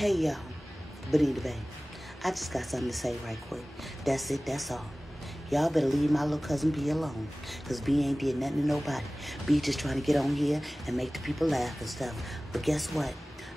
Hey y'all, Benita Bay. I just got something to say right quick. That's it, that's all. Y'all better leave my little cousin B alone. Cause B ain't did nothing to nobody. B just trying to get on here and make the people laugh and stuff. But guess what?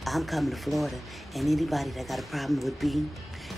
I'm coming to Florida and anybody that got a problem with B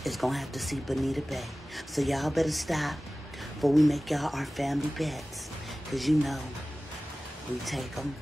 is gonna have to see Benita Bay. So y'all better stop before we make y'all our family pets. Cause you know, we take them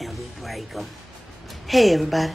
and we break them. Hey everybody,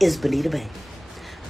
it's Benita Bay.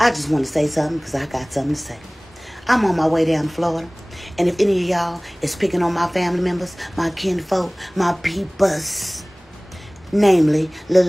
I just want to say something because I got something to say. I'm on my way down to Florida. And if any of y'all is picking on my family members, my kinfolk, my peepers, namely Lil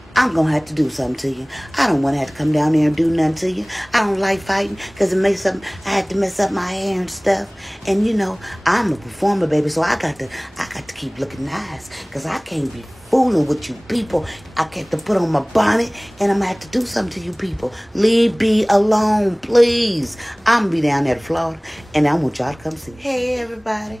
I'm going to have to do something to you. I don't want to have to come down there and do nothing to you. I don't like fighting because it makes up, I had to mess up my hair and stuff. And you know, I'm a performer, baby, so I got to, I got keep looking nice because I can't be fooling with you people. I got to put on my bonnet and I'm going to have to do something to you people. Leave me alone, please. I'm going to be down there to Florida and I want y'all to come see. Hey, everybody.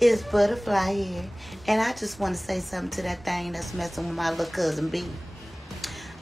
It's Butterfly here. And I just want to say something to that thing that's messing with my little cousin B.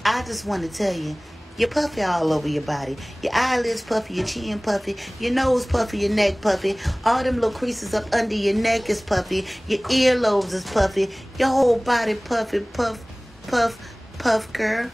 I just want to tell you, you're puffy all over your body. Your eyelids puffy, your chin puffy, your nose puffy, your neck puffy. All them little creases up under your neck is puffy. Your earlobes is puffy. Your whole body puffy, puff, puff, puff, girl.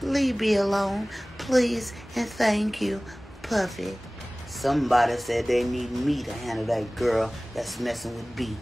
Leave me alone, please, and thank you, Puffy. Somebody said they need me to handle that girl that's messing with B.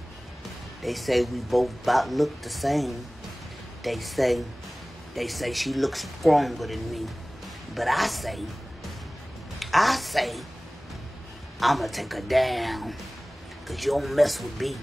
They say we both about look the same. They say they say she looks stronger than me. But I say, I say, I'ma take her down. Cause you don't mess with B.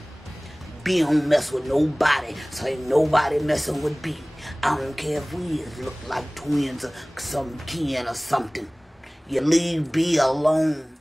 B don't mess with nobody. So ain't nobody messing with B. I don't care if we look like twins or some kin or something. You leave B alone.